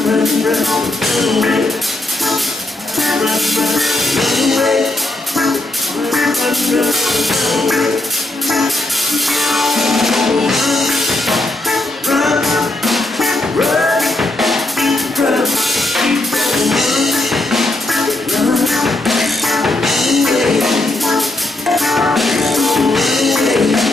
before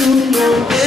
grow.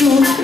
Почему?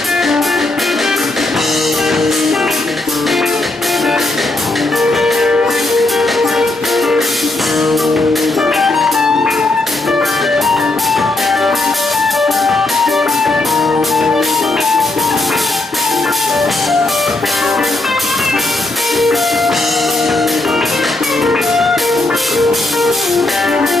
Música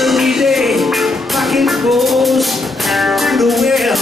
Every day, pocket goes to the.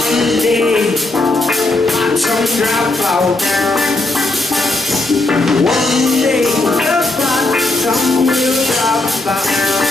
One day, drop out. One day, the bottom will drop out.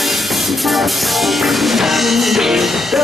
One day,